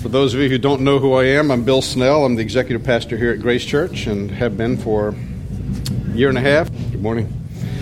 For those of you who don't know who I am, I'm Bill Snell. I'm the executive pastor here at Grace Church and have been for a year and a half. Good morning.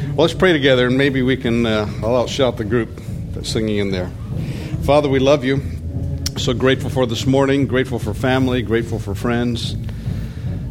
Well, let's pray together and maybe we can, uh, I'll outshout the group that's singing in there. Father, we love you. So grateful for this morning, grateful for family, grateful for friends,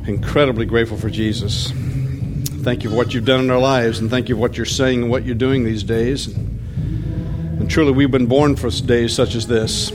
incredibly grateful for Jesus. Thank you for what you've done in our lives, and thank you for what you're saying and what you're doing these days. And truly, we've been born for days such as this.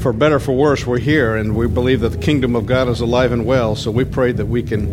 For better, for worse, we're here, and we believe that the kingdom of God is alive and well. So we pray that we can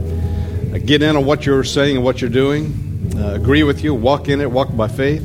uh, get in on what you're saying and what you're doing, uh, agree with you, walk in it, walk by faith,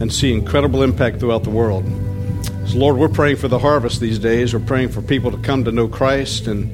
and see incredible impact throughout the world. So, Lord, we're praying for the harvest these days. We're praying for people to come to know Christ and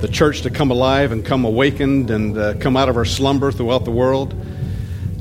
the church to come alive and come awakened and uh, come out of our slumber throughout the world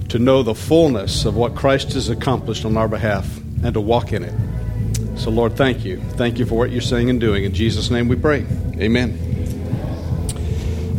to know the fullness of what Christ has accomplished on our behalf and to walk in it. So, Lord, thank you. Thank you for what you're saying and doing. In Jesus' name we pray. Amen.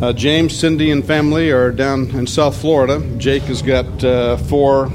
Uh, James, Cindy, and family are down in South Florida. Jake has got uh, four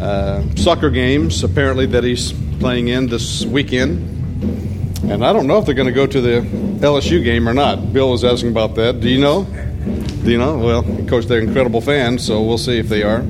uh, soccer games, apparently, that he's playing in this weekend. And I don't know if they're going to go to the LSU game or not. Bill was asking about that. Do you know? Do you know? Well, of course, they're incredible fans, so we'll see if they are.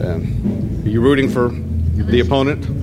are you rooting for the opponent?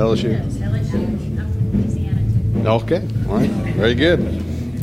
LSU. Yes, LSU. I'm from Louisiana too. Okay. All right. Very good.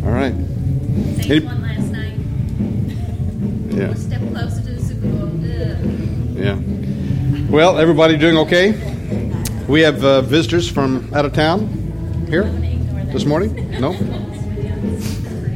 All right. Saints Any- won last night. Yeah. One step closer to the Super Bowl. Ugh. Yeah. Well, everybody doing okay? We have uh, visitors from out of town here I'm gonna ignore that. this morning. No.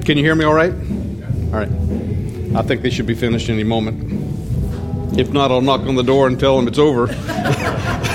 Can you hear me all right? All right. I think they should be finished any moment. If not, I'll knock on the door and tell them it's over.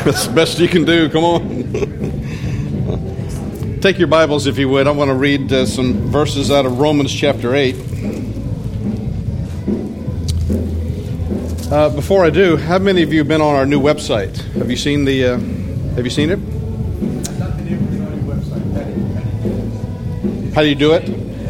That's the best you can do. Come on. Take your Bibles, if you would. I want to read uh, some verses out of Romans chapter 8. Uh, before I do, how many of you have been on our new website? Have you seen the? Uh, have you seen it? How do you do it?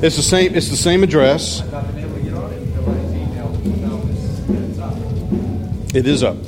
It's the same. It's the same address. It is up.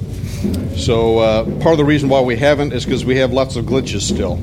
So uh, part of the reason why we haven't is because we have lots of glitches still,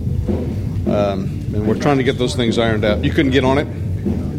um, and we're trying to get those things ironed out. You couldn't get on it.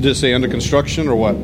Did it say under construction or what?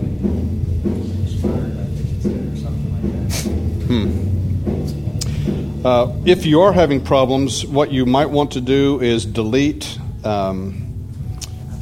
Uh, if you are having problems, what you might want to do is delete um,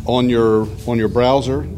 on your on your browser.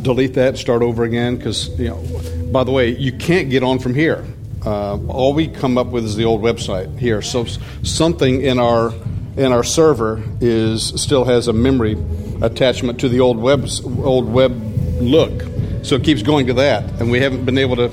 Delete that, start over again. Because you know, by the way, you can't get on from here. Uh, all we come up with is the old website here. So something in our in our server is still has a memory attachment to the old web old web look. So it keeps going to that, and we haven't been able to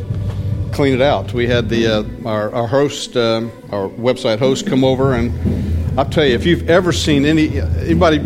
clean it out. We had the uh, our, our host, um, our website host, come over, and I'll tell you, if you've ever seen any anybody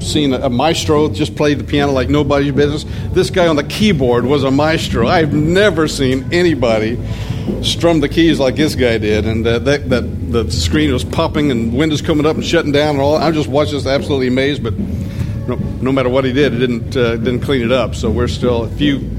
seen a maestro just play the piano like nobody's business, this guy on the keyboard was a maestro. I've never seen anybody strum the keys like this guy did, and uh, that that the screen was popping and windows coming up and shutting down and all. I just watched this absolutely amazed, but. No, no matter what he did, it didn't uh, didn't clean it up. So we're still. If you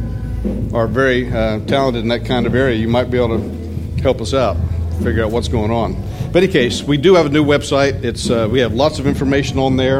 are very uh, talented in that kind of area, you might be able to help us out, figure out what's going on. But any case, we do have a new website. It's uh, we have lots of information on there.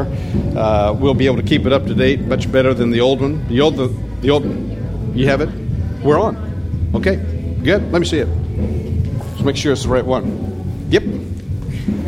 Uh, we'll be able to keep it up to date, much better than the old one. The old the, the old you have it. We're on. Okay, good. Let me see it. Let's make sure it's the right one. Yep.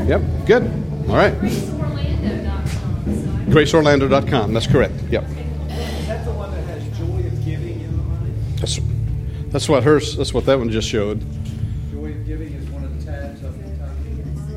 Yep. Good. All right. GraceOrlando.com. GraceOrlando.com. That's correct. Yep. Is that the one that has joy of giving in on it? That's that's what hers. That's what that one just showed. Joy of giving is one of the tabs up the top.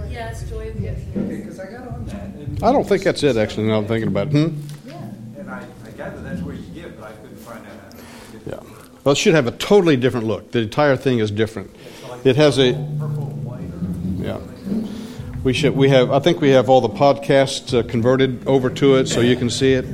Yes, Joy of Giving. Okay, because I got on that. I don't think that's it. Actually, now I'm thinking about it. Hmm? and I, I gather that's where you give, but I couldn't find that out. Yeah. Well, it should have a totally different look. The entire thing is different. It has a yeah. We should. We have. I think we have all the podcasts uh, converted over to it, so you can see it.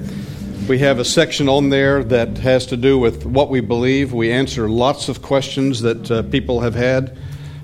We have a section on there that has to do with what we believe. We answer lots of questions that uh, people have had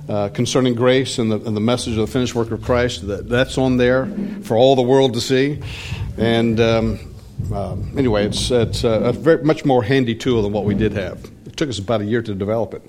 uh, concerning grace and the, and the message of the finished work of Christ. That, that's on there for all the world to see. And um, um, anyway, it's it's a, a very much more handy tool than what we did have. Took us about a year to develop it,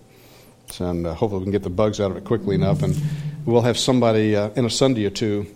and uh, hopefully we can get the bugs out of it quickly enough. And we'll have somebody uh, in a Sunday or two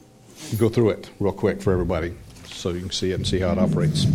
go through it real quick for everybody so you can see it and see how it operates.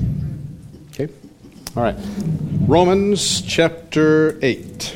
Okay? All right. Romans chapter 8.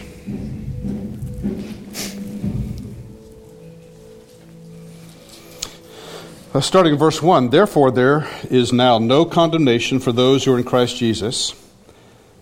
Uh, starting in verse 1 Therefore, there is now no condemnation for those who are in Christ Jesus,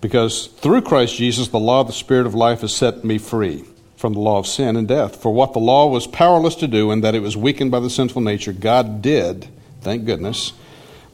because through Christ Jesus the law of the Spirit of life has set me free from the law of sin and death. For what the law was powerless to do, and that it was weakened by the sinful nature, God did, thank goodness,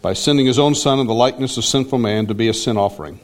by sending his own Son in the likeness of sinful man to be a sin offering.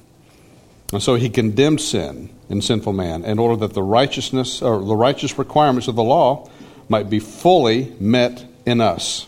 And so he condemned sin in sinful man in order that the righteousness or the righteous requirements of the law might be fully met in us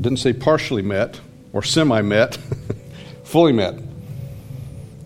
I didn't say partially met or semi met, fully met,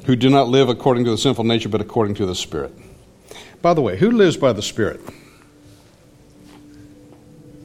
who do not live according to the sinful nature, but according to the Spirit. By the way, who lives by the Spirit?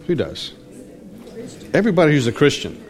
Who does? Everybody who's a Christian.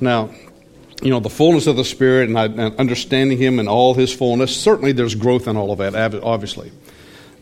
Now, you know, the fullness of the Spirit and, and understanding Him in all His fullness, certainly there's growth in all of that, obviously.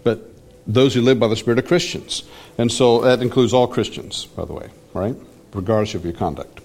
But those who live by the Spirit are Christians. And so that includes all Christians, by the way, right? regardless of your conduct.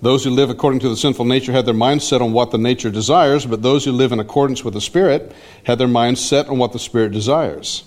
Those who live according to the sinful nature had their minds set on what the nature desires, but those who live in accordance with the Spirit had their minds set on what the Spirit desires.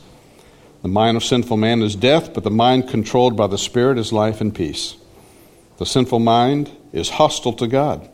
The mind of sinful man is death, but the mind controlled by the Spirit is life and peace. The sinful mind is hostile to God.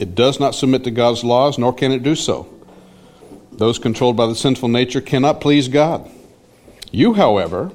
It does not submit to God's laws, nor can it do so. Those controlled by the sinful nature cannot please God. You, however,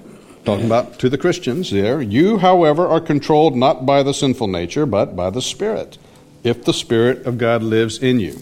Talking about to the Christians there. You, however, are controlled not by the sinful nature, but by the Spirit, if the Spirit of God lives in you.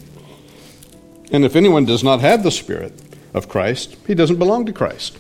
And if anyone does not have the Spirit of Christ, he doesn't belong to Christ.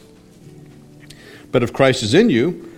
But if Christ is in you,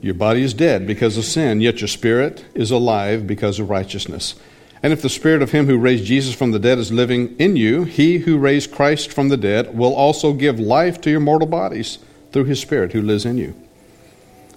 your body is dead because of sin, yet your spirit is alive because of righteousness. And if the spirit of him who raised Jesus from the dead is living in you, he who raised Christ from the dead will also give life to your mortal bodies through his Spirit who lives in you.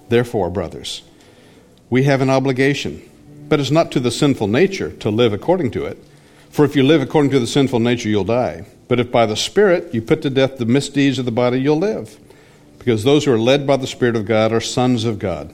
Therefore, brothers, we have an obligation, but it's not to the sinful nature to live according to it. For if you live according to the sinful nature, you'll die. But if by the Spirit you put to death the misdeeds of the body, you'll live. Because those who are led by the Spirit of God are sons of God.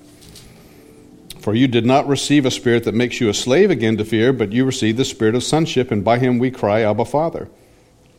For you did not receive a spirit that makes you a slave again to fear, but you received the spirit of sonship, and by him we cry, Abba, Father.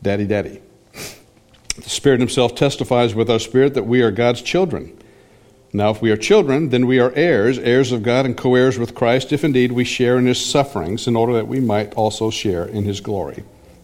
Daddy, Daddy. The Spirit Himself testifies with our spirit that we are God's children. Now, if we are children, then we are heirs, heirs of God and co heirs with Christ, if indeed we share in His sufferings, in order that we might also share in His glory.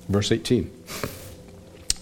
Verse 18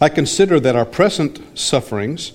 I consider that our present sufferings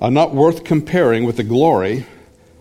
are not worth comparing with the glory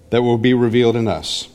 that will be revealed in us.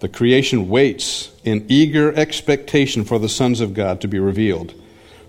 The creation waits in eager expectation for the sons of God to be revealed.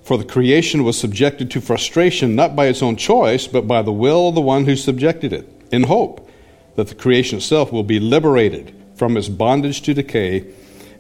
For the creation was subjected to frustration not by its own choice, but by the will of the one who subjected it, in hope that the creation itself will be liberated from its bondage to decay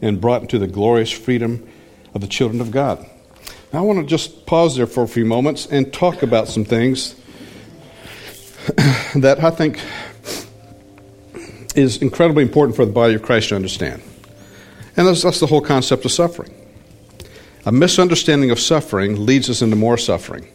and brought into the glorious freedom of the children of God. Now, I want to just pause there for a few moments and talk about some things that I think is incredibly important for the body of Christ to understand. And that's, that's the whole concept of suffering. A misunderstanding of suffering leads us into more suffering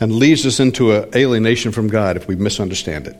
and leads us into an alienation from God if we misunderstand it.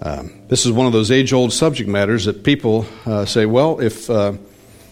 Um, this is one of those age old subject matters that people uh, say, well, if, uh,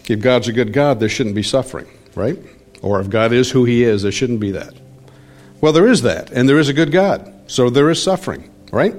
if God's a good God, there shouldn't be suffering, right? Or if God is who He is, there shouldn't be that. Well, there is that, and there is a good God, so there is suffering, right?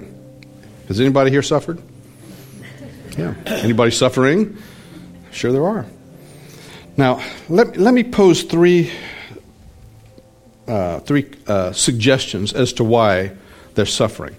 Has anybody here suffered? Yeah. Anybody suffering? Sure, there are. Now, let, let me pose three, uh, three uh, suggestions as to why they're suffering.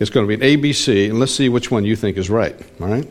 It's going to be an ABC, and let's see which one you think is right. All right?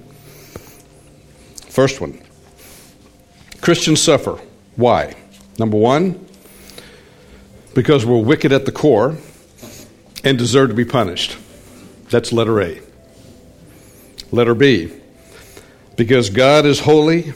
First one Christians suffer. Why? Number one, because we're wicked at the core and deserve to be punished. That's letter A. Letter B, because God is holy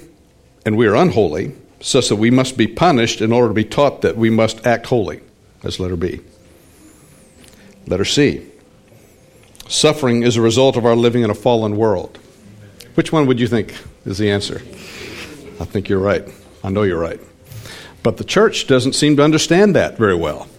and we are unholy, such that we must be punished in order to be taught that we must act holy. That's letter B. Letter C. Suffering is a result of our living in a fallen world. Which one would you think is the answer? I think you're right. I know you're right. But the church doesn't seem to understand that very well.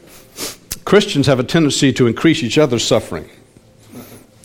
Christians have a tendency to increase each other's suffering.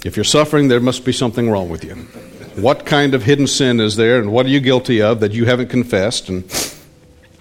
If you're suffering, there must be something wrong with you. What kind of hidden sin is there, and what are you guilty of that you haven't confessed? And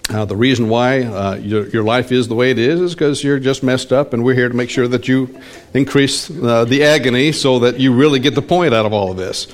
uh, the reason why uh, your, your, life is the way it is is because you're just messed up, and we're here to make sure that you increase uh, the agony so that you really get the point out of all of this.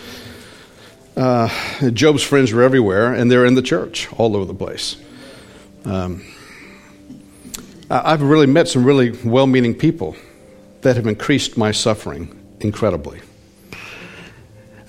Uh, Job's friends are everywhere, and they're in the church all over the place. Um, I've really met some really well meaning people that have increased my suffering incredibly.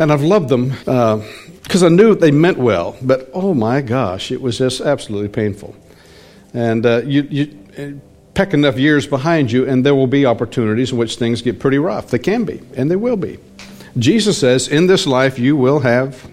And I've loved them because uh, I knew they meant well, but oh my gosh, it was just absolutely painful. And uh, you, you peck enough years behind you, and there will be opportunities in which things get pretty rough. They can be, and they will be. Jesus says, In this life you will have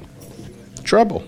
trouble.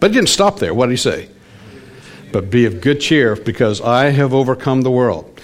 But he didn't stop there. What did he say? But be of good cheer, because I have overcome the world.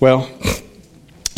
Well,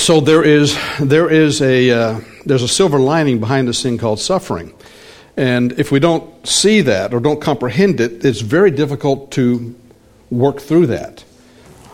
so there is there is a uh, there's a silver lining behind this thing called suffering, and if we don't see that or don't comprehend it, it's very difficult to work through that.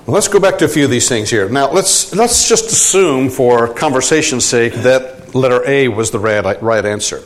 Well, let's go back to a few of these things here. Now let's let's just assume, for conversation's sake, that letter A was the right, right answer.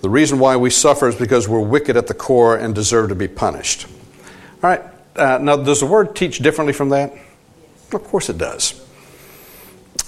The reason why we suffer is because we're wicked at the core and deserve to be punished. All right. Uh, now, does the word teach differently from that? Of course it does.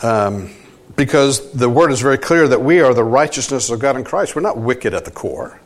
Um, because the word is very clear that we are the righteousness of God in Christ. We're not wicked at the core.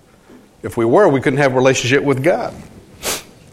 If we were, we couldn't have relationship with God.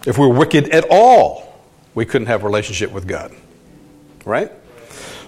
If we were wicked at all, we couldn't have relationship with God. Right?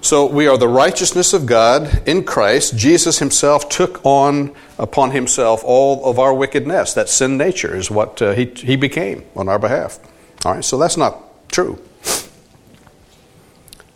So we are the righteousness of God in Christ. Jesus himself took on upon himself all of our wickedness. That sin nature is what uh, he, he became on our behalf. All right, so that's not true.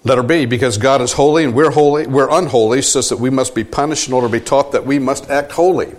Letter be, because God is holy and we're holy, we're unholy, says that we must be punished in order to be taught that we must act holy.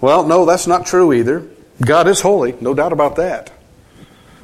Well, no, that's not true either. God is holy, no doubt about that.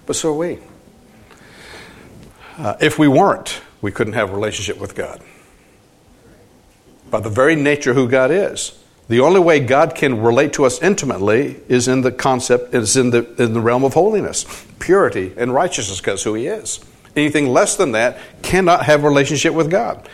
But so are we. Uh, if we weren't, we couldn't have a relationship with God. By the very nature who God is. The only way God can relate to us intimately is in the concept, is in the, in the realm of holiness, purity, and righteousness, because who He is. Anything less than that cannot have a relationship with God.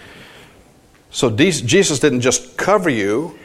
So Jesus didn't just cover you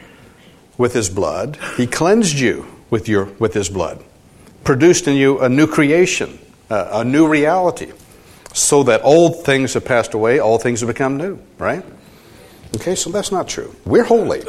with his blood, he cleansed you with, your, with his blood, produced in you a new creation, uh, a new reality, so that old things have passed away, all things have become new, right? Okay, so that's not true. We're holy,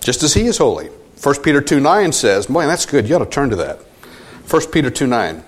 just as he is holy. 1 Peter 2 9 says, boy, that's good. You ought to turn to that. 1 Peter 2 9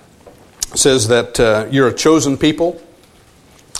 says that uh, you're a chosen people,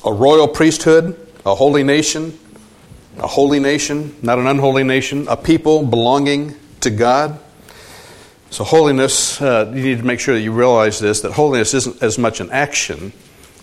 a royal priesthood, a holy nation, a holy nation, not an unholy nation, a people belonging to God. So, holiness, uh, you need to make sure that you realize this that holiness isn't as much an action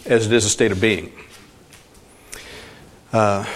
as it is a state of being. Uh,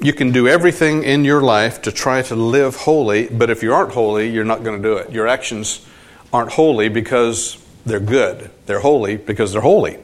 you can do everything in your life to try to live holy, but if you aren't holy, you're not going to do it. Your actions aren't holy because they're good. They're holy because they're holy.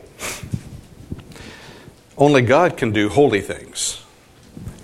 Only God can do holy things.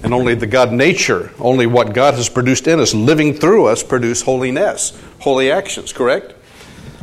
And only the God nature, only what God has produced in us, living through us, produce holiness, holy actions, correct?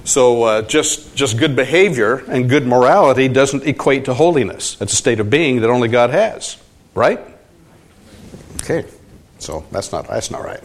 So uh, just, just good behavior and good morality doesn't equate to holiness. It's a state of being that only God has, right? Okay, so that's not, that's not right.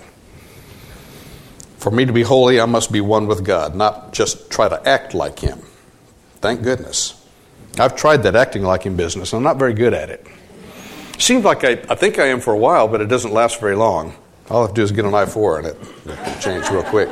For me to be holy, I must be one with God, not just try to act like Him. Thank goodness. I've tried that acting like Him business. I'm not very good at it. Seems like I, I think I am for a while, but it doesn't last very long. All I have to do is get an I4 and it, change real quick.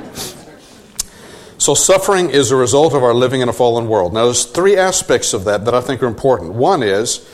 So, suffering is a result of our living in a fallen world. Now, there's three aspects of that that I think are important. One is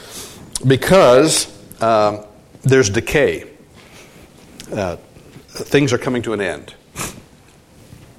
because um, there's decay, uh, things are coming to an end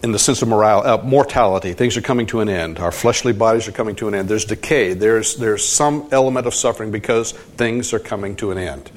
in the sense of moral, uh, mortality. Things are coming to an end. Our fleshly bodies are coming to an end. There's decay. There's, there's some element of suffering because things are coming to an end.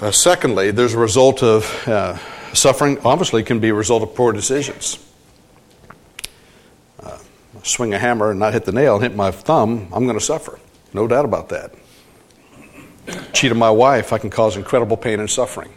Uh, secondly, there's a result of uh, suffering, obviously, can be a result of poor decisions. Uh, swing a hammer and not hit the nail and hit my thumb, I'm going to suffer. No doubt about that. Cheat on my wife, I can cause incredible pain and suffering.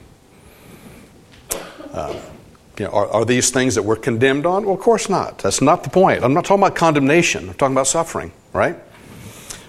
You know, are, are, these things that we're condemned on? Well, of course not. That's not the point. I'm not talking about condemnation. I'm talking about suffering, right?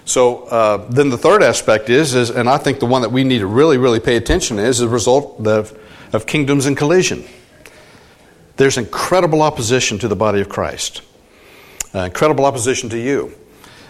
So uh, then the third aspect is, is, and I think the one that we need to really, really pay attention is, is the result of, of kingdoms in collision. there's incredible opposition to the body of Christ, uh, incredible opposition to you.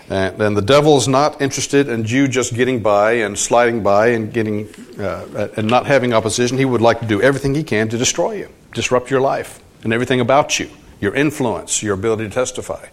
And, and, the devil is not interested in you just getting by and sliding by and getting uh, and not having opposition. He would like to do everything he can to destroy you, disrupt your life and everything about you, your influence, your ability to testify,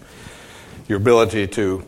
your ability to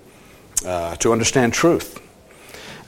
uh, to understand truth.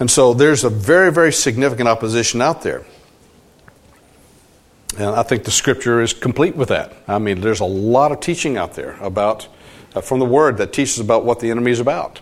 And so there's a very, very significant opposition out there. And I think the scripture is complete with that. I mean, there's a lot of teaching out there about, uh, from the Word, that teaches about what the enemy is about.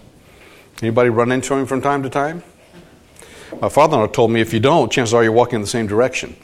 Anybody run into him from time to time? My father-in-law told me if you don't, chances are you're walking in the same direction.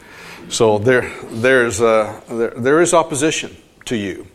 So there, there's, uh, there, there is opposition to you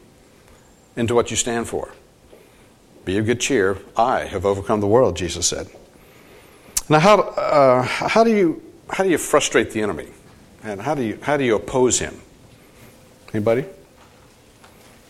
into what you stand for. Be of good cheer. I have overcome the world, Jesus said. Now, how, uh, how, do, you, how do you frustrate the enemy? And how do you, how do you oppose him? Anybody?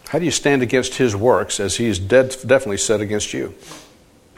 How do you stand against his works as he's dead, definitely said against you?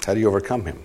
How do you overcome him?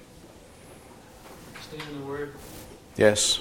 Stand in the Word. Yes.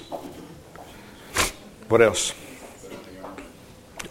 What else?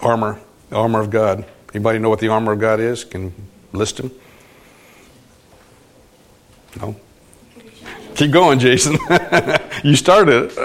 Armor. The armor of God. Anybody know what the armor of God is? Can list them? No? Keep going, Jason. you started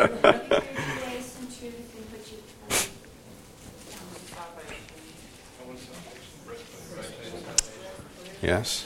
yes.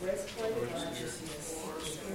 breastplate of righteousness,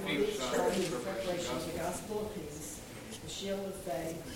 feet shod with the preparation of the gospel of peace, the shield of faith,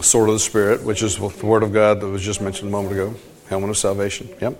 The sword of the Spirit, which is the Word of God that was just mentioned a moment ago, helmet of salvation. Yep.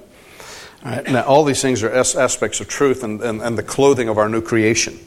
All right. Now, all these things are aspects of truth and, and, and the clothing of our new creation.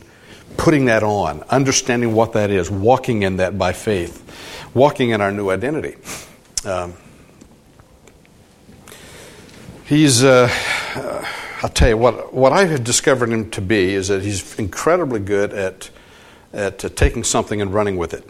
Putting that on, understanding what that is, walking in that by faith, walking in our new identity. Um, he's, uh, uh, I'll tell you, what, what I have discovered him to be is that he's incredibly good at, at uh, taking something and running with it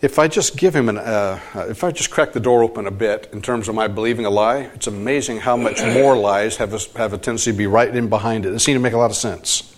if I just give him an, uh, if I just crack the door open a bit in terms of my believing a lie, it's amazing how much more lies have a, have a tendency to be right in behind it. It seems to make a lot of sense.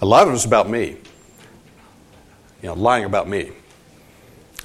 A lot of it's about me, you know, lying about me,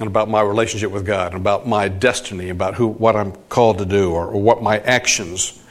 and about my relationship with God, and about my destiny, about who, what I'm called to do, or, or what my actions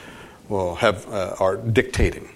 will have uh, are dictating.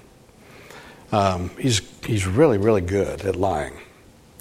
Um, he's he's really really good at lying,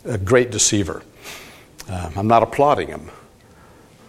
a great deceiver. Um, I'm not applauding him,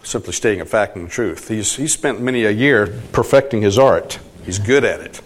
simply stating a fact and the truth. He's, he's spent many a year perfecting his art, he's good at it.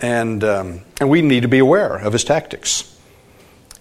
And, um, and we need to be aware of his tactics.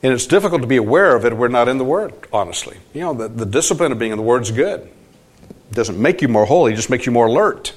And it's difficult to be aware of it if we're not in the Word, honestly. You know, the, the discipline of being in the Word is good. It doesn't make you more holy, it just makes you more alert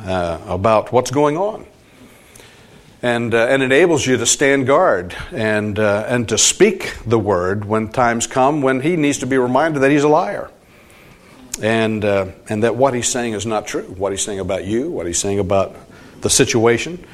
uh, about what's going on and, uh, and enables you to stand guard and, uh, and to speak the word when times come when he needs to be reminded that he's a liar and, uh, and that what he's saying is not true. What he's saying about you, what he's saying about the situation.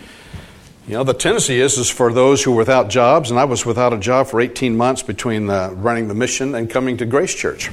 You know, the tendency is, is for those who are without jobs, and I was without a job for 18 months between uh, running the mission and coming to Grace Church.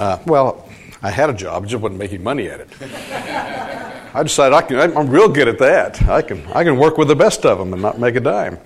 Uh, well, I had a job, just wasn't making money at it. I decided I can, I'm real good at that. I can, I can work with the best of them and not make a dime.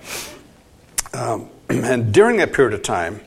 Um, and during that period of time,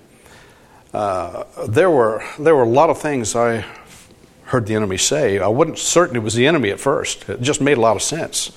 uh, there, were, there were a lot of things I heard the enemy say. I wasn't certain it was the enemy at first. It just made a lot of sense.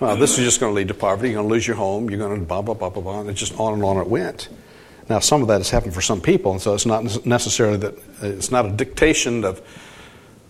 Uh, this is just going to lead to poverty. You're going to lose your home. You're going to blah, blah, blah, blah, blah. And it's just on and on it went. Now, some of that has happened for some people, and so it's not necessarily that it's not a dictation of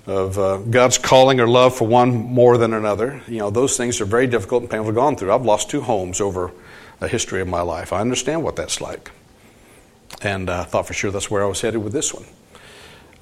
of uh, God's calling or love for one more than another. You know, those things are very difficult and painful to go through. I've lost two homes over a history of my life. I understand what that's like. And I uh, thought for sure that's where I was headed with this one.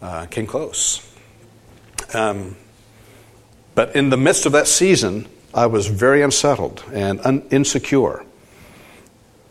Uh, came close. Um, but in the midst of that season, I was very unsettled and un- insecure.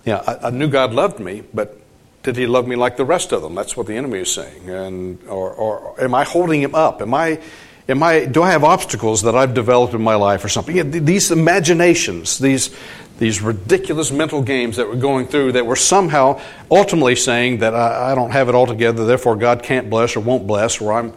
Yeah, I, I knew God loved me, but did he love me like the rest of them? That's what the enemy is saying. And, or, or am I holding him up? Am I, am I, do I have obstacles that I've developed in my life or something? Yeah, these imaginations, these, these ridiculous mental games that we're going through that were somehow ultimately saying that I, I don't have it all together, therefore God can't bless or won't bless, or I'm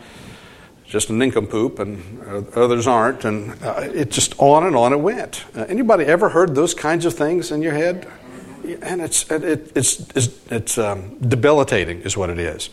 just a nincompoop and others aren't. And uh, it just on and on it went. Uh, anybody ever heard those kinds of things in your head? And it's it, it's it's, it's um, debilitating, is what it is.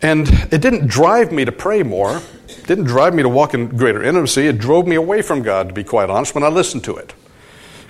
And it didn't drive me to pray more, it didn't drive me to walk in greater intimacy. It drove me away from God, to be quite honest, when I listened to it.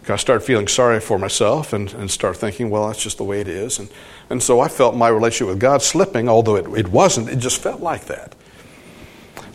I started feeling sorry for myself and, and start thinking, well, that's just the way it is. And, and so I felt my relationship with God slipping, although it, it wasn't, it just felt like that.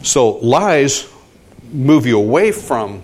So lies move you away from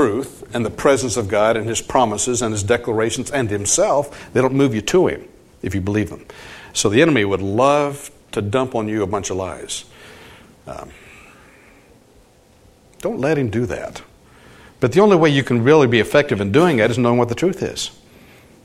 truth and the presence of God and His promises and His declarations and Himself. They don't move you to Him if you believe them. So the enemy would love to dump on you a bunch of lies. Um, don't let him do that. But the only way you can really be effective in doing that is knowing what the truth is,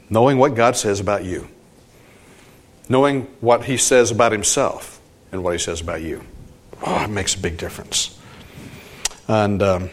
knowing what God says about you, knowing what He says about Himself and what He says about you. Oh, it makes a big difference. And um,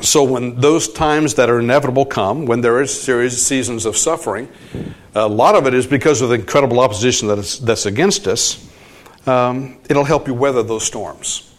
so, when those times that are inevitable come, when there is serious seasons of suffering, a lot of it is because of the incredible opposition that is, that's against us. Um, it'll help you weather those storms.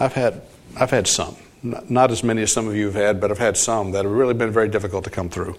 I've had, I've had some. Not, as many as some of you have had, but I've had some that have really been very difficult to come through.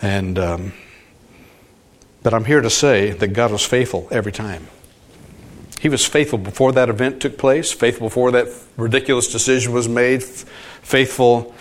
And, um, but I'm here to say that God was faithful every time. He was faithful before that event took place, faithful before that ridiculous decision was made, faithful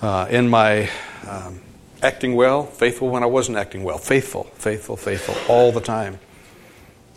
uh, in my um, acting well, faithful when I wasn't acting well, faithful, faithful, faithful all the time,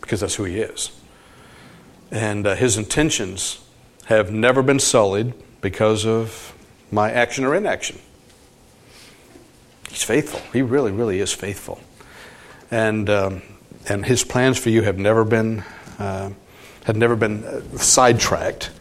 because that's who He is. And uh, His intentions have never been sullied because of my action or inaction. He's faithful. He really, really is faithful. And, um, and his plans for you have never been, uh, have never been uh, sidetracked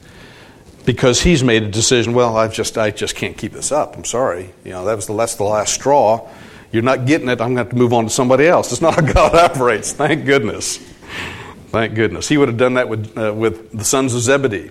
because he's made a decision. Well, I've just, I just can't keep this up. I'm sorry. You know, that was the, that's the last straw. You're not getting it. I'm going to have to move on to somebody else. It's not how God operates. Thank goodness. Thank goodness. He would have done that with, uh, with the sons of Zebedee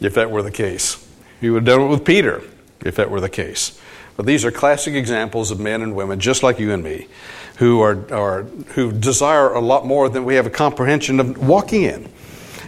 if that were the case. He would have done it with Peter if that were the case. But these are classic examples of men and women, just like you and me, who are, are who desire a lot more than we have a comprehension of walking in.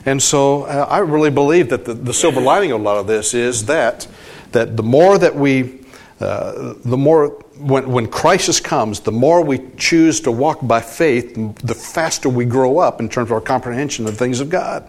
And so uh, I really believe that the, the, silver lining of a lot of this is that that the more that we, uh, the more when, when crisis comes, the more we choose to walk by faith, the faster we grow up in terms of our comprehension of things of God.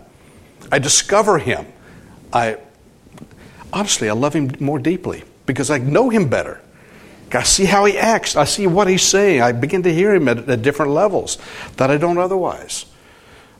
I discover Him. I honestly, I love him more deeply because I know him better. I see how he acts. I see what he's saying. I begin to hear him at, at different levels that I don't otherwise.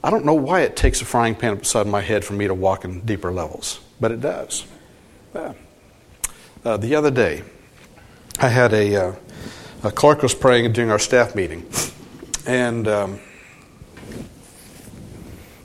I don't know why it takes a frying pan beside my head for me to walk in deeper levels, but it does. Yeah. Uh, the other day, I had a, uh, a Clark was praying during our staff meeting, and um,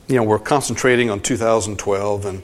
you know we're concentrating on 2012 and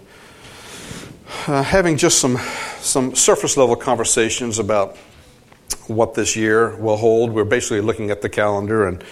uh, having just some, some surface level conversations about what this year will hold. We're basically looking at the calendar and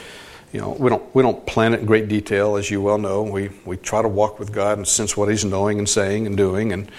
you know, we don't, we don't plan it in great detail, as you well know. We, we try to walk with God and sense what He's knowing and saying and doing and,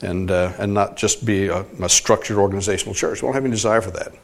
and, uh, and not just be a, a, structured organizational church. We don't have any desire for that.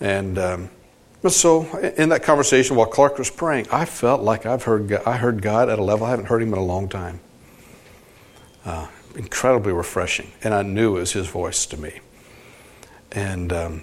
And um, but so in that conversation while Clark was praying, I felt like I've heard God, I heard God at a level I haven't heard Him in a long time. Uh, incredibly refreshing, and I knew it was his voice to me. And um,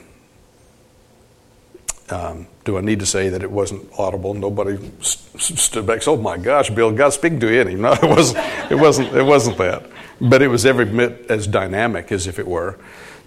um, do I need to say that it wasn't audible? Nobody st- stood back. oh my gosh, Bill, God speaking to you. No, it wasn't. It wasn't. It wasn't that. But it was every bit as dynamic as if it were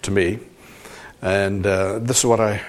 to me. And uh, this is what I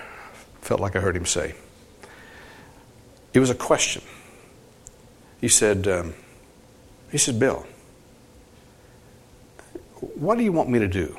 felt like I heard him say. It was a question. He said, um, "He said, Bill." what do you want me to do?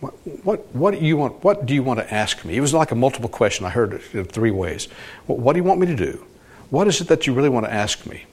What, what, what, do you want, what do you want to ask me? It was like a multiple question. I heard it in three ways. What, what do you want me to do? What is it that you really want to ask me?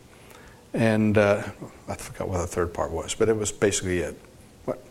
And uh, I forgot what the third part was, but it was basically it. What,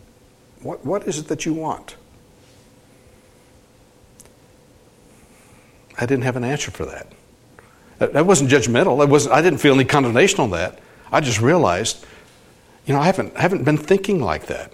what, what is it that you want? I didn't have an answer for that. That wasn't judgmental. It wasn't, I didn't feel any condemnation on that. I just realized, you know, I haven't, I haven't been thinking like that.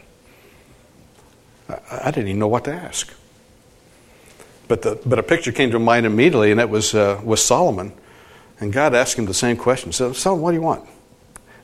I didn't even know what to ask. But, the, but a picture came to mind immediately, and it was, uh, Solomon. And God asked him the same question. So, Solomon, what do you want?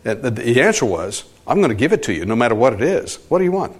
And the answer was, I'm going to give it to you no matter what it is. What do you want?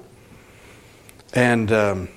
And, um,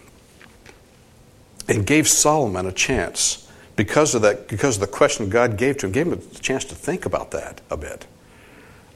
and gave Solomon a chance because of that, because of the question God gave to him, gave him a chance to think about that a bit.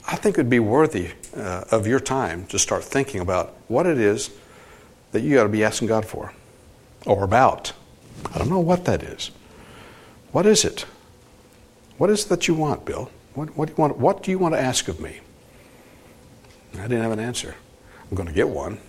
I think it would be worthy uh, of your time to start thinking about what it is that you got to be asking God for or about. I don't know what that is. What is it? What is it that you want, Bill? What, what, do, you want, what do you want to ask of me? I didn't have an answer. I'm going to get one.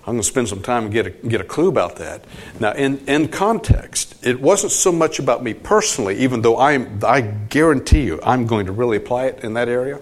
I'm going to spend some time and get a, get a clue about that. Now, in, in context, it wasn't so much about me personally, even though I'm, I guarantee you I'm going to really apply it in that area.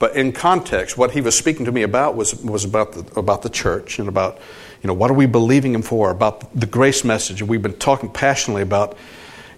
But in context, what he was speaking to me about was, was about, the, about the church and about, you know, what are we believing him for, about the grace message. We've been talking passionately about,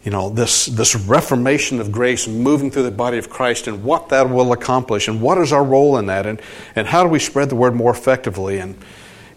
you know, this, this reformation of grace moving through the body of Christ and what that will accomplish and what is our role in that and, and how do we spread the word more effectively and,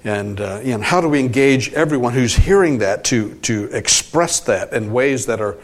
and uh, know, how do we engage everyone who's hearing that to, to express that in ways that are,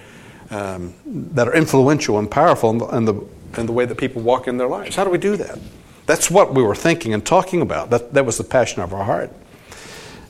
um, that are influential and powerful in the, in the and the way that people walk in their lives. How do we do that? That's what we were thinking and talking about. That, that was the passion of our heart.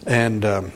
And, um,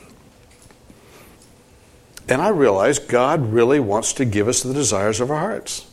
and I realized God really wants to give us the desires of our hearts.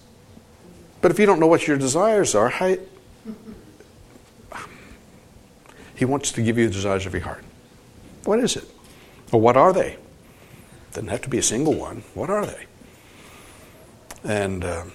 But if you don't know what your desires are, how, He wants to give you the desires of your heart. What is it? Or what are they? Doesn't have to be a single one. What are they? And. Um,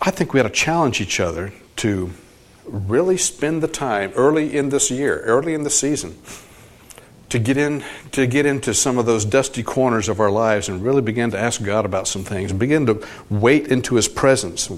I think we ought to challenge each other to really spend the time early in this year, early in the season, to get in to get into some of those dusty corners of our lives and really begin to ask God about some things begin to wait into His presence,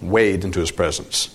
wade into His presence,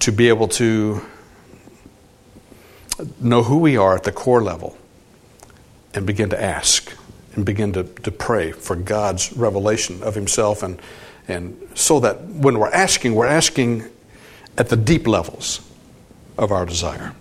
to be able to know who we are at the core level and begin to ask and begin to, to pray for God's revelation of Himself and and so that when we're asking, we're asking at the deep levels of our desire.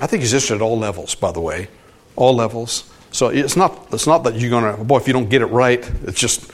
I think he's interested at all levels, by the way, all levels. So it's not it's not that you're gonna boy if you don't get it right, it's just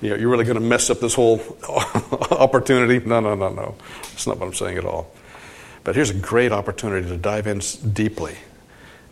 you know you're really gonna mess up this whole opportunity. No, no, no, no. That's not what I'm saying at all. But here's a great opportunity to dive in deeply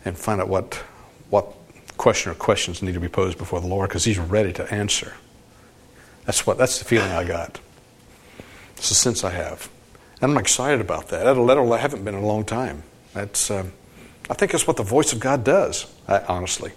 and find out what what question or questions need to be posed before the Lord because He's ready to answer. That's what that's the feeling I got. It's the sense I have, and I'm excited about that. At a level I haven't been in a long time. That's um, I think that's what the voice of God does. I, honestly,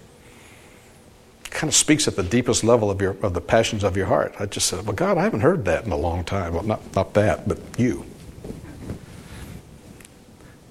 it kind of speaks at the deepest level of your of the passions of your heart. I just said, "Well, God, I haven't heard that in a long time. Well, not not that, but you."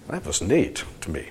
That was neat to me.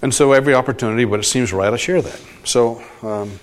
And so every opportunity, when it seems right, I share that. So um,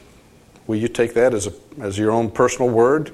will you take that as, a, as your own personal word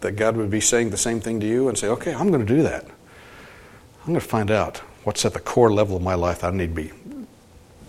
that God would be saying the same thing to you and say, okay, I'm going to do that. I'm going to find out what's at the core level of my life I need to be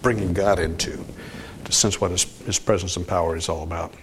bringing God into to sense what His, his presence and power is all about.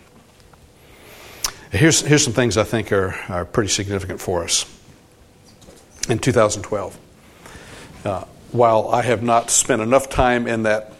Here's, here's some things I think are, are pretty significant for us in 2012. Uh, while I have not spent enough time in that,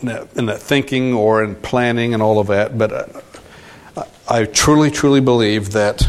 in that, in that thinking or in planning and all of that, but uh, I truly, truly believe that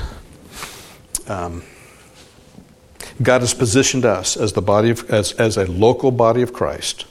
um, God has positioned us as the body of, as, as a local body of Christ,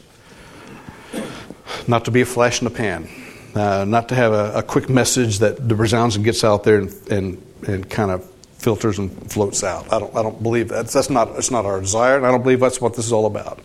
not to be a flash in the pan, uh, not to have a, a, quick message that resounds and gets out there and, and, and kind of filters and floats out. I don't, I don't believe that. That's not, that's not our desire, and I don't believe that's what this is all about.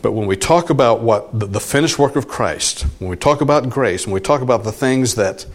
But when we talk about what the, the finished work of Christ, when we talk about grace, when we talk about the things that,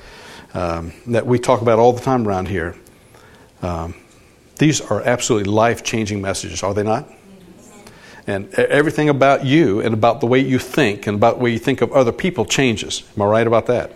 um, that we talk about all the time around here, um, these are absolutely life changing messages, are they not? And everything about you and about the way you think and about the way you think of other people changes. Am I right about that?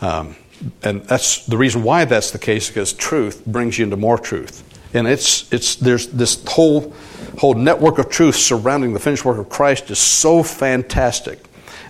Um, and that's the reason why that's the case because truth brings you into more truth. And it's it's there's this whole whole network of truth surrounding the finished work of christ is so fantastic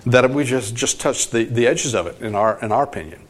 that we just just touched the, the edges of it in our in our opinion.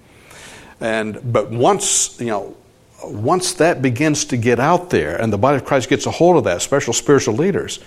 And but once you know once that begins to get out there and the body of christ gets a hold of that special spiritual leaders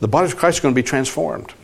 the body of christ is going to be transformed.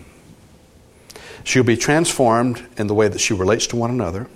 She'll be transformed in the way that she relates to one another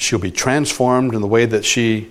She'll be transformed in the way that she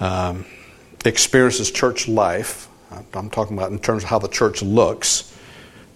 um, experiences church life. I'm talking about in terms of how the church looks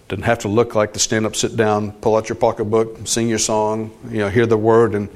Doesn't have to look like the stand up, sit down, pull out your pocketbook, sing your song, you know, hear the word, and,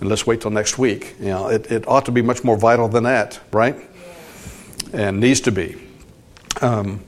and let's wait till next week. You know, it, it ought to be much more vital than that, right? And needs to be. Um,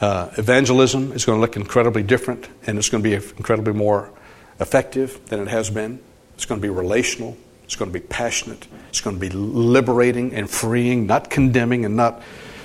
uh, evangelism is going to look incredibly different, and it's going to be incredibly more effective than it has been. It's going to be relational. It's going to be passionate. It's going to be liberating and freeing, not condemning and not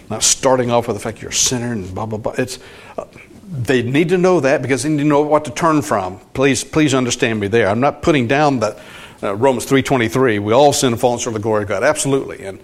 not starting off with the fact you're a sinner and blah blah blah. It's uh, they need to know that because they need to know what to turn from. Please, please understand me there. I'm not putting down that uh, Romans three twenty three. We all sin and fall short of the glory of God. Absolutely, and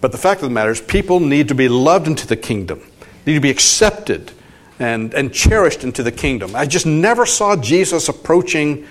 but the fact of the matter is, people need to be loved into the kingdom. Need to be accepted and and cherished into the kingdom. I just never saw Jesus approaching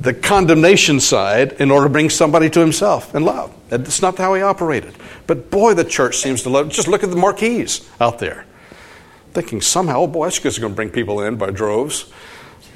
the condemnation side in order to bring somebody to himself and love. That's not how he operated. But boy, the church seems to love. Just look at the marquees out there. Thinking somehow, oh boy, that's just going to bring people in by droves.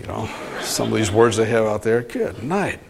You know, some of these words they have out there. Good night.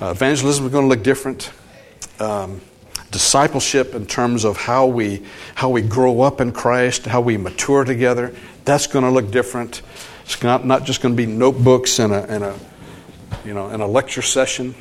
Uh, evangelism is going to look different. Um, discipleship in terms of how we how we grow up in Christ, how we mature together. That's going to look different. It's not, not just going to be notebooks and a, and a you know, in a lecture session.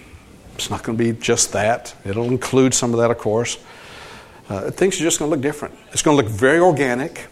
It's not going to be just that. It'll include some of that, of course. Uh, things are just going to look different. It's going to look very organic.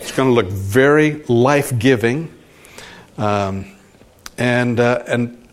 It's going to look very life giving. Um, and, uh, and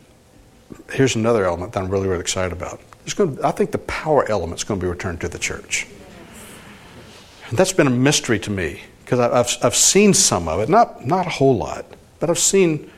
here's another element that I'm really, really excited about. To, I think the power element is going to be returned to the church. And that's been a mystery to me because I've, I've seen some of it, not, not a whole lot, but I've seen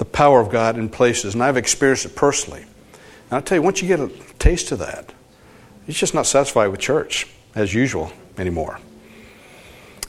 the power of God in places, and I've experienced it personally. And I'll tell you, once you get a taste of that, you're just not satisfied with church as usual anymore.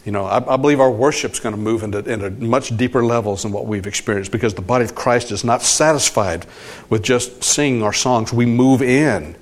You know, I, I believe our worship's going to move into, into much deeper levels than what we've experienced because the body of Christ is not satisfied with just singing our songs. We move in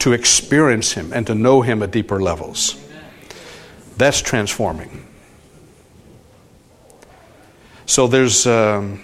to experience Him and to know Him at deeper levels. That's transforming. So there's. Um,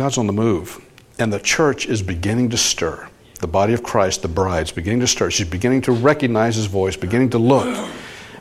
God's on the move. And the church is beginning to stir. The body of Christ, the bride, is beginning to stir. She's beginning to recognize his voice, beginning to look,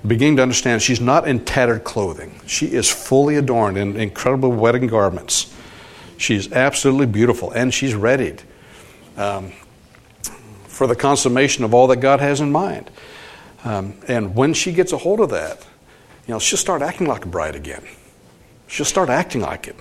beginning to understand she's not in tattered clothing. She is fully adorned in incredible wedding garments. She's absolutely beautiful, and she's readied um, for the consummation of all that God has in mind. Um, and when she gets a hold of that, you know, she'll start acting like a bride again. She'll start acting like it.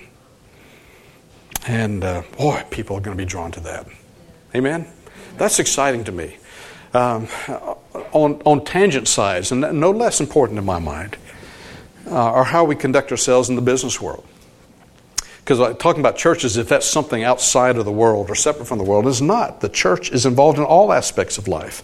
And uh, boy, people are going to be drawn to that. Amen? That's exciting to me. Um, on, on tangent sides, and no less important in my mind, uh, are how we conduct ourselves in the business world. Because talking about churches, if that's something outside of the world or separate from the world, is not. The church is involved in all aspects of life.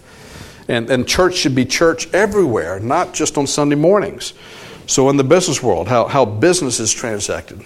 And, and church should be church everywhere, not just on Sunday mornings. So, in the business world, how, how business is transacted,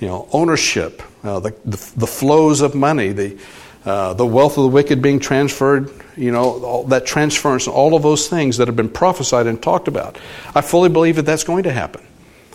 you know, ownership, uh, the, the, the, flows of money, the, uh, the wealth of the wicked being transferred, you know, all that transference, all of those things that have been prophesied and talked about. I fully believe that that's going to happen.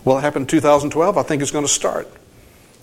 Will it happen in 2012? I think it's going to start.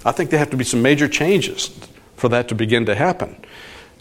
I think there have to be some major changes for that to begin to happen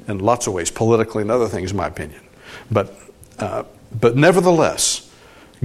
in lots of ways, politically and other things, in my opinion. But, uh, but nevertheless,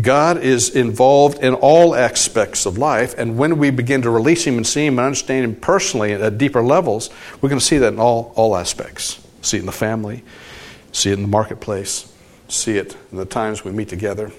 God is involved in all aspects of life, and when we begin to release Him and see Him and understand Him personally at deeper levels, we're going to see that in all, all aspects. See it in the family, see it in the marketplace, see it in the times we meet together,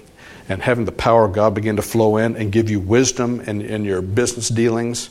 and having the power of God begin to flow in and give you wisdom in, in your business dealings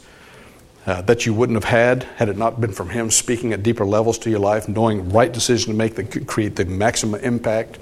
uh, that you wouldn't have had had it not been from Him speaking at deeper levels to your life, knowing right decision to make that could create the maximum impact,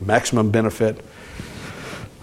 maximum benefit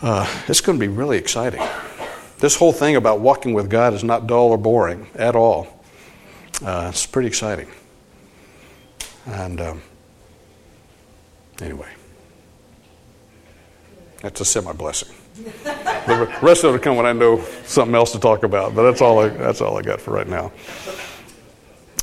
uh, it's going to be really exciting. This whole thing about walking with God is not dull or boring at all. Uh, it's pretty exciting. And um, anyway, that's a semi blessing. the rest of it will come when I know something else to talk about. But that's all I, that's all I got for right now.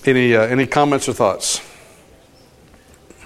Any uh, any comments or thoughts?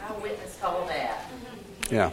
I witnessed all that. Yeah.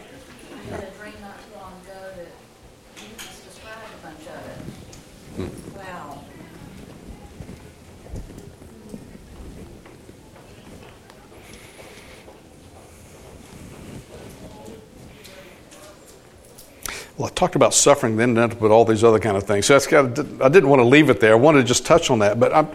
Well, I talked about suffering, then ended up all these other kind of things. So that's got. I didn't want to leave it there. I wanted to just touch on that. But I'm,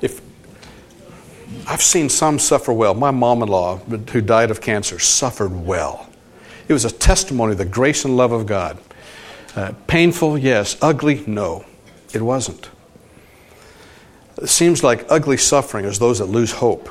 if I've seen some suffer well, my mom-in-law, who died of cancer, suffered well. It was a testimony of the grace and love of God. Uh, painful, yes. Ugly, no. It wasn't. It seems like ugly suffering is those that lose hope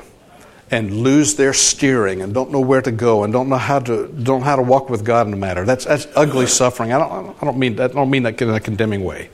and lose their steering and don't know where to go and don't know how to don't know how to walk with God in the matter. That's that's ugly suffering. I don't I don't mean that I don't mean that in a condemning way.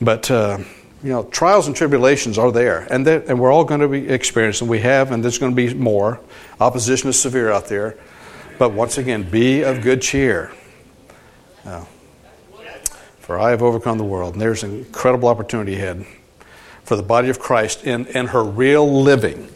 But uh, you know, trials and tribulations are there, and and we're all going to be experiencing. We have, and there's going to be more. Opposition is severe out there, but once again, be of good cheer. Uh, for I have overcome the world, and there's an incredible opportunity ahead for the body of Christ in, in her real living,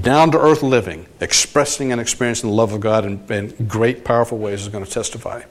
down to earth living, expressing and experiencing the love of God in, in great, powerful ways is going to testify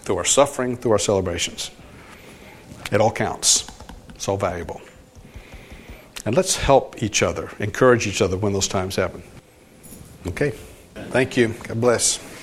through our suffering, through our celebrations. It all counts, it's all valuable. And let's help each other, encourage each other when those times happen. Okay? Thank you. God bless.